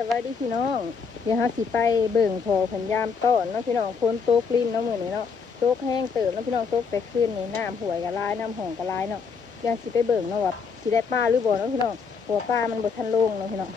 สวัสดีพี่น้อง เดี๋ยวเฮาสิไปเบิ่งพอพันยามต้อนเนาะพี่น้องพ้นโต๊ะกลิ้นเนาะมือนี้เนาะโต๊กแห้งเติบเนาะพี่น้องโต๊กแต่คืนนี่น้ำห่วยกะลายน้ำหองกะลายเนาะเดี๋ยวสิไปเบิ่งเนาะว่าสิได้ปลาหรือบ่เนาะพี่น้องหัวปลามันบ่ทันลงเนาะพี่น้อง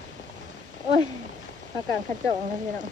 โอ้ยอากาศขัดจองเนาะพี่น้อง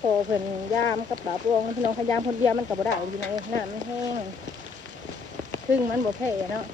พอเพิ่นยามกับปลาปวงเนาะพี่น้องขยามคนเดียวมันก็บ่ได้พี่น้องเอ้ยน้ำมันแห้งซึ่งมันบ่แพ้เนาะ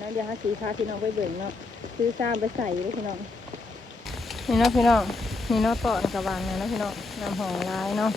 นะเดี๋ยวเฮาสิพาพี่น้องไปเบิ่งเนาะ ซื้อซ้ำไปใส่เลยพี่น้องนี่เนาะพี่น้องนี่เนาะตอนกระวางเนี่ยเนาะพี่น้องน้ำหองลายเนาะ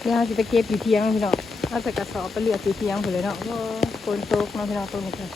เดี๋ยวเราจะไปเก็บอยู่เทียงพี่น้องเอาใส่กระสอบไปเลือกอยู่เทียงไปเลยเนาะก็ฝนตกเนาะพี่น้องต้นนี้ค่ะ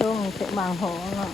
ต้งเสะบางหองเนาะ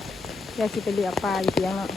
เดี๋ยวสิไปเลือกปลาอยู่เทียงเนาะ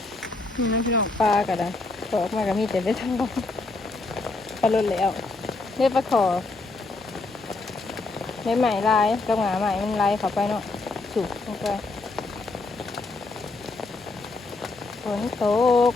นี่เนาะพี่น้องปลากันนะตอกมากับมีแต่ได้ทั้งวันปลาลดแล้วเรียกปลาขอ ใบใหม่ลายกับหงาใหม่มันลายเข้าไปเนาะสุกลงไปฝนตก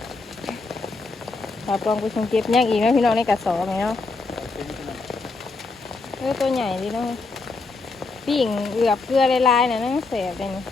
ตาปองไปชงเก็บแย่งอีกนะพี่น้องในกระสอบไหมเนาะเออตัวใหญ่ดีเนาะปิ่งเอือบเกลือลายๆนะนั่งแสบเลยนี่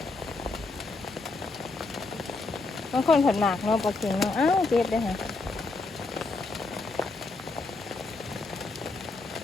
บางคนผัดหมากเนาะปลาเค็งเนาะอ้าวเก็บได้ฮะ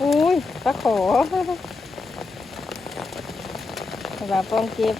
อุ้ยปลาขอ สำหรับป้องเก็บ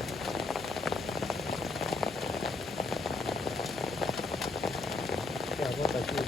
แก้วก็ตะกี้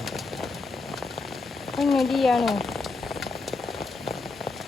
ไม่มีเดียวหนู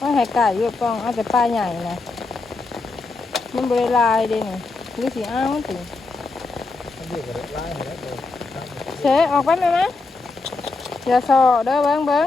ว่าให้ไก่เยอะป้องเอาแต่ปลาใหญ่นะมันบริลายเด้นี่หรือสีอ้าวติมันอยู่กับไล่ให้แล้วเดินตามเสยออกไปไหมมะอย่าสอเด้อเบิ้งเบิ้ง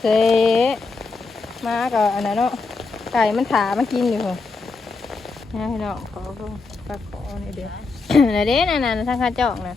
เสยมาก็อันนั้นเนาะ ไก่มันถามันกินอยู่นี่ะพี่น้องขอเบิ่งปลาขอนี่เดี๋ยวน่ะเด้น่ะน่ะทางข้าจอกน่ะ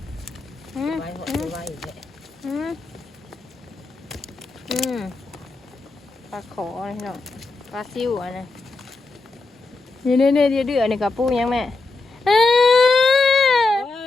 อืมอืมอืมปลาขอนี่เนาะปลาซิวอะนั้นนี่นี่นี่เดือดเนี่ยกับปูยังแม่เอ้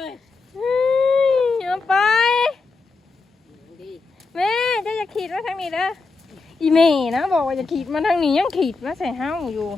ยเอ้ยเอาไป ดี แม่จะจะขีดมาทางนี้เด้ออี เม่นะ บอกว่าจะขีดมาทางนี้ยังขีดมาใส่ห้าวอยู่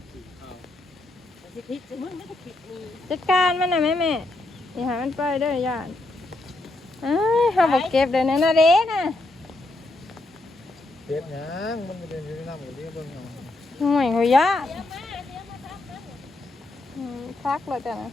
สิพิษสิมึงไม่ได้ผิดนี่จัดการมันนะแม่แม่อย่าหามันไปเด้อย่านเอ้ยเขาบอกเก็บเดี๋ยวนั้นนะเด้น่ะเก็บหยังมันไม่ได้อยู่ในน้ำกับที่เบิ่งเอาห่วยหัวยะอืมพักเลยจ้ะนะ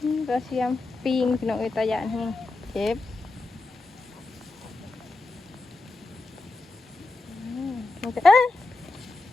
อืมกระเทียมปีงพี่น้องเอ้ยตาหยานเฮงเจ็บ มันจะเอ้ย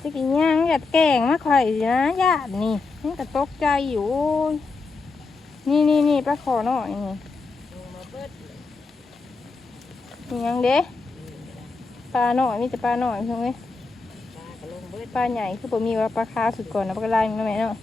จะกินย่างหยัดแกงมาข่อยสินะญาตินี่มันก็ตกใจอยู่โอ้ยนี่นี่นี่ปลาขอหน่อยนี่ยังเด้ปลาหน่อยมีแต่ปลาหน่อยใช่ไหมปลาใหญ่คือผมมีว่าปลาคาสุดก่อนนะปลากระไมันนะแม่เนาะ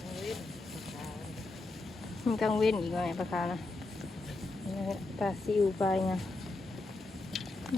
เอาเว้นปลามันกังเว้นอีกว่าไงปลาคาวนะนี่นะปลาซิวปลาเนี่ย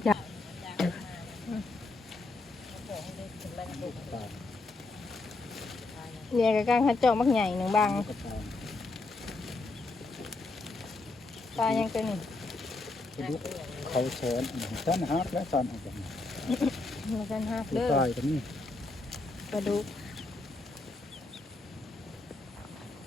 อยาก ของเล็ก ถึงแรงดุปลาเนี่ยกระก้างขัดเจาะมักใหญ่หนึ่งบางกระปลาปลายังตัวนี้ไปดูเขาแสนท่านฮักและสันออกจากนี้มีกันฮักดูเด้อตายกันนี่ปลาดุก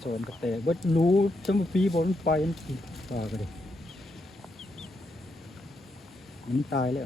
สวนกระแตเบิดรู้สมปีบนไปมันกี่ปลาก็เลยมันตายแล้ว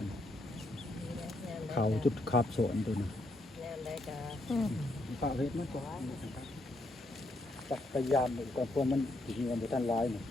เขาจุดขับสวนตัวนี้แนวใดก็อืม ปลาเฮ็ดมันกว่าจักพยายามเลยก่อนพวกมันถึงวันบุทันร้ายเนี่ย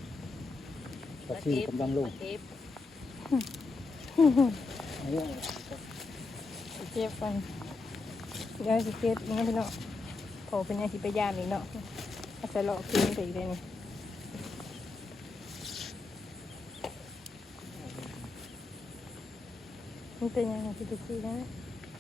ปลาซิวกำลังลงเก็บไว้เจ็บกันเดี๋ยสิเก็บนี่พี่เนาะโถเป็นยังสิไปยามอีกเนาะอาจจะหลอกคืนไปอีกเลยนี่มันเป็นยังไงสิไปซื้อนะ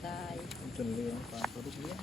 ตาย จนเลี้ยงปลาตัวลูกเลี้ยง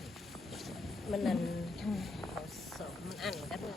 มันนั่นเขาสอบมันอั้นกันเลย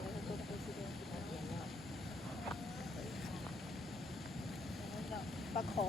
ปลาขอ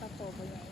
ปลาโขปลาใหญ่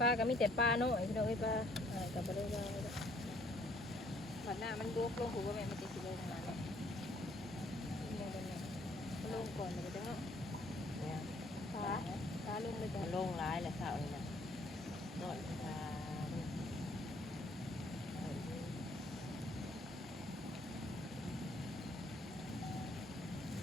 ปลาก็มีแต่ปลาน้อยพี่น้องเอ้ยปลาอะไรกับปลาได้ได้ผัดหน้ามันบวกลงหูว่าแม่มันจะสิลงมาเนี่ยยังเป็นไงมันลงก่อนเดี๋ยวจะเนาะเนี่ยปลาปลาลงเลยจ้ะมันลงร้ายแหละข้าวนี่นะ เล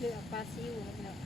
ือกปลาซิวเนาะ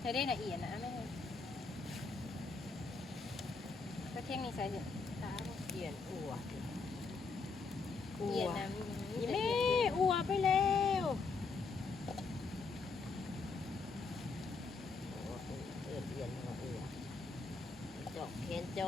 ใช้ได้ละเอียดนะไม่ก็เท่งนี้ใส่เถอะตาเอียนอัวอัเอียวดน้ำแม่อัวไปแล้วเออเขี่ยนอัวอัวจอกเคนโจ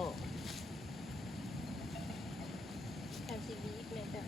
ะทำซีบีเลยจ้ะ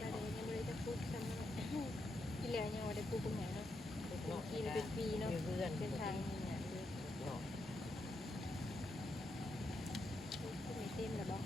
ก็เลยไม่ได้จะพูดกันที่เหลือยังไม่ได้พูดกันไหนเนาะกินเป็นปีเนาะเพื่อนเป็นทางนี่เนี่ยเนาะไม่เต็มแล้วบ่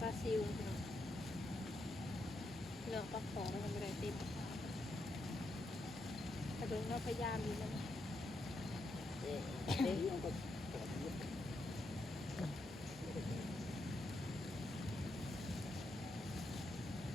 ปลาซิวน องเนาขอแล้วมันไม่ได้เต็มกระโดดเนาพยายามอยู่มัน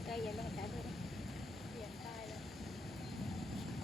ใจเย็นไม่ได้เลยเย็นตายแล้ว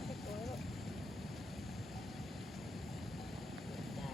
ไม่กลัวหรอกตาย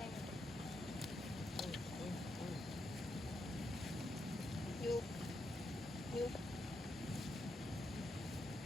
ยังไงอยู่อยู่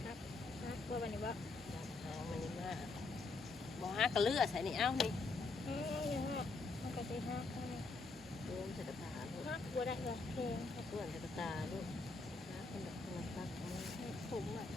นับนับว่าวันนี้ว่า กระเลือใส่นี่เอ้านี่อืมยังไงมันก็จะหักเอาไงรวมใส่กระตาลูกหักบัวได้เหรอเพลงเพื่อนใส่กระตาลูกฮักเป็นแบบคนละตักมือผมอะ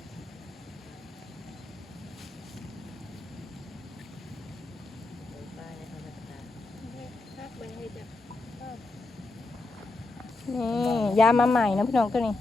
ป้ายในทางกระตาหักไปให้จะนี่ยามาใหม่นะพี่น้องตัวนี้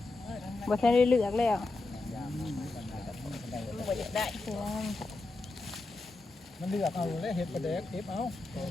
บ่ทันได้เลือกแล้วยามมันมันได้กับมันได้อยากได้ มันเลือกเอาแล้วเฮ็ดประเดกเก็บเอา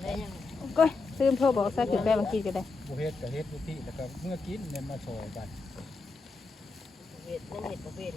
ได้ยังก็ซื้อโทรบอกซะถึงแม่บางทีก็ได้บ่เฮ็ดก็เฮ็ดอยู่ที่แล้วก็เมื่อกินเนี่ยมาซอยกันเห็ดนั่นเห็ดประเภท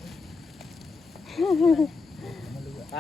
มาเลือกไป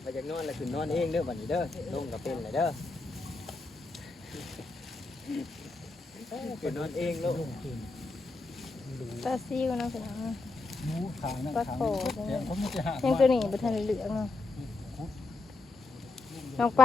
ไปจากนอนแล้วขึ้นนอนเองเด้อบัดนี้เด้อลงกับเป็นเลยเด้อขึ้นนอนเองลูกลงคืนดูปลาซิวนะพี่น้องหนูขางนั่นปลาขางโขนี่แต่ผมไม่จะหายังตัวนี้บ่ทันได้เลือกเนาะ น้องไป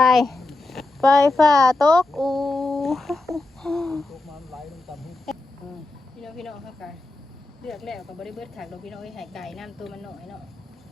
ไปฝ่าตกอูตกมาไหลลงต่ำหุ้พี่น้องพี่น้องครับกันเลือกแล้วกับบริเบิร์ดขากเราพี่น้องไอ้หายไก่น้ำตัวมันหน่อยเนาะ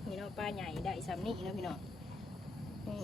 พี่น้องปลาใหญ่ได้สามนี่เนาะพี่น้องนี่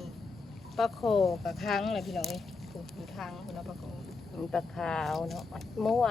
ปลาโคกับครั้งเลยพี่น้องเอ้ยถูกอยู่ครั้งพี่น้องปลาโคมันปลาขาวเนาะมั่ว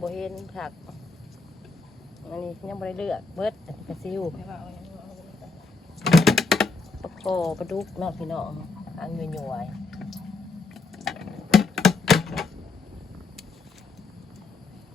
บ่เห็นผักอันนี้ยังบ่ได้เลือกเบิดอันนี้กระซิวไม่ว่าเอาอย่างนี้เอาอย่างนี้ปลาโคปลาดุกเนาะพี่น้อง อันหน่วย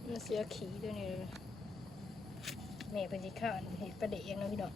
มันเสียขี้ด้วยนี่เลยแม่เป็นจีข้าวเห็ดประเดี๋ยวเนาะพี่น้อง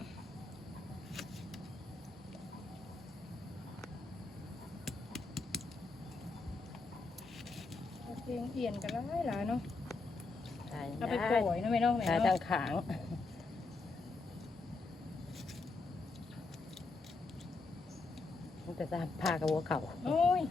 เอาเพลงเอียนกันหลายหลายๆเนาะๆถ่ายเอาไปได้ปล่อยเนาะไม่น้องแม่ถ่ายเนาะ ทางขาง มันจะตามปลากับหัวเข่าโอ้ย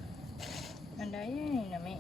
อันใดนะแม่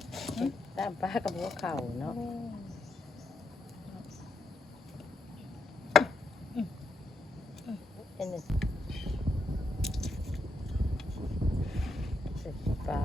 ตามปลากับหัวเข่าเนาะโอ้ยเป็นหนึ่งเสร็จปลา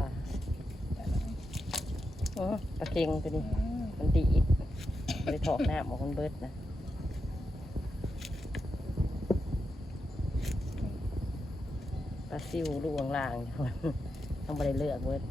อ๋อปลาเค็งตัวนี้อืมมันดีดไปถอกหน้าหมอกมันเบิดนะ ปลาซิวลูกวางลางอยู่ต้องไปเลือกเบิด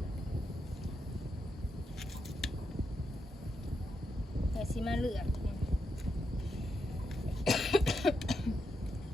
แต่สิมาเลือก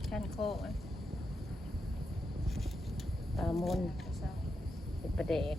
คันคอปลามนเป็นปลาแดก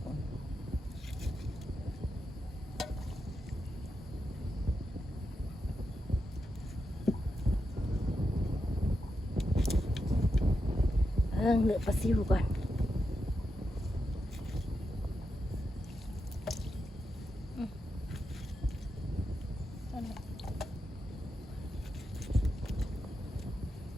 งเลือกปลาซิวก่อน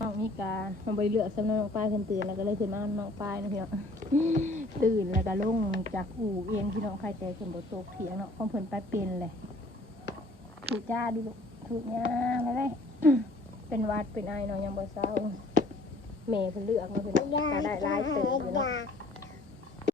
น้องมีการมันบ่ได้เลือกสำหรับน้องปลายเพิ่นตื่นแล้วก็เลยขึ้นมาน้องปลายนะพี่น้องตื่นแล้วก็ลงจากอู่เอียงพี่น้องใครแต่เพิ่นบ่ตกเถียงเนาะของเพิ่นไปเป็นเลยถูกจ้าดิลูกถูกย่างไปเลย เป็นหวัดเป็นไอเนาะยังบ่เศร้าแม่เพิ่นเลือกเนาะพี่น้องก็ได้หลายเติบอยู่เนาะ